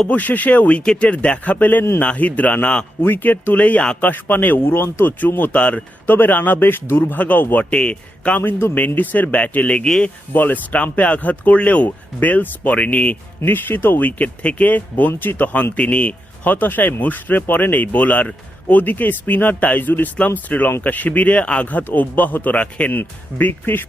অবশেষে উইকেটের দেখা পেলেন নাহিদ রানা। উইকেট তুলেই আকাশপানে উড়ন্ত চুমো তার। তবে রানা বেশ দুর্ভাগাও বটে। কামিন্দু মেন্ডিসের ব্যাটে লেগে বলে স্টাম্পে আঘাত করলেও বেলস পড়েনি। নিশ্চিত উইকেট থেকে বঞ্চিত হন তিনি। হতাশায় মুশড়ে পড়েন এই বোলার। ওদিকে স্পিনার তাইজুল ইসলাম শ্রীলঙ্কা শিবিরে আঘাত অব্যাহত রাখেন। বিগ ফিশ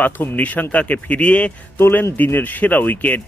পাথম নিশাঙ্কাকে ফিরিয়ে তোলেন দিনের সেরা উইকেট।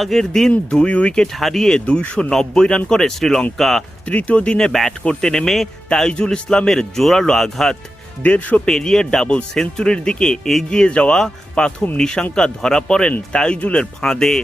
আগের দিন দুই উইকেট হারিয়ে দুইশো নব্বই রান করে শ্রীলঙ্কা। তৃতীয় দিনে ব্যাট করতে নেমে তাইজুল ইসলামের জোরালো আঘাত। দেড়শো পেরিয়ে ডাবল সেঞ্চুরির দিকে এগিয়ে যাওয়া পাথুম নিশাঙ্কা ধরা পড়েন তাইজুলের ফাঁদে।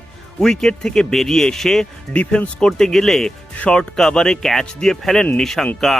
উইকেট থেকে বেরিয়ে এসে ডিফেন্স করতে গেলে শর্ট কাভারে ক্যাচ দিয়ে ফেলেন নিশাঙ্কা।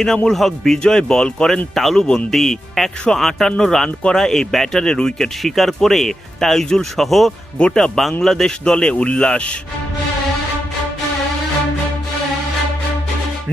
এনামুল হক বিজয় বল করেন তালুবন্দি। একশো আটান্ন রান করা এই ব্যাটারের উইকেট শিকার করে তাইজুল সহ গোটা বাংলাদেশ দলে উল্লাস।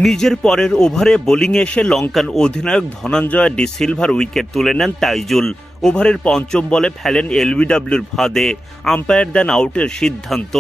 নিজের পরের ওভারে বোলিংয়ে এসে লঙ্কান অধিনায়ক ধনঞ্জয় ডি সিলভার উইকেট তুলে নেন তাইজুল। ওভারের পঞ্চম বলে ফেলেন এলবিডব্লিউর ফাঁদে। আম্পায়ার দেন আউটের সিদ্ধান্ত।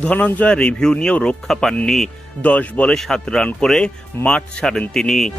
ধনঞ্জয় রিভিউ নিয়েও রক্ষা পাননি। দশ বলে সাত রান করে মাঠ ছাড়েন তিনি।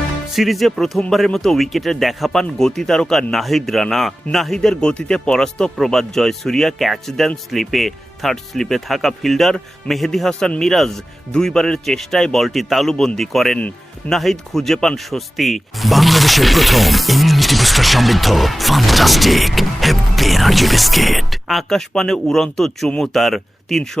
সিরিজে প্রথমবারের মতো উইকেটের দেখা পান গতি তারকা নাহিদ রানা। নাহিদের গতিতে পরাস্ত প্রবাদ জয় সুরিয়া ক্যাচ দেন স্লিপে। থার্ড স্লিপে থাকা ফিল্ডার মেহেদি হাসান মিরাজ দুইবারের চেষ্টায় বলটি তালুবন্দি করেন। নাহিদ খুঁজে পান স্বস্তি। বাংলাদেশের প্রথম বুস্টার সমৃদ্ধ ফান্টাস্টিক হ্যাপি এনার্জি বিস্কিট আকাশপানে উড়ন্ত চুমু তার তিনশো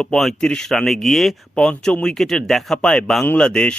পঁয়ত্রিশ রানে গিয়ে পঞ্চম উইকেটের দেখা পায় বাংলাদেশ।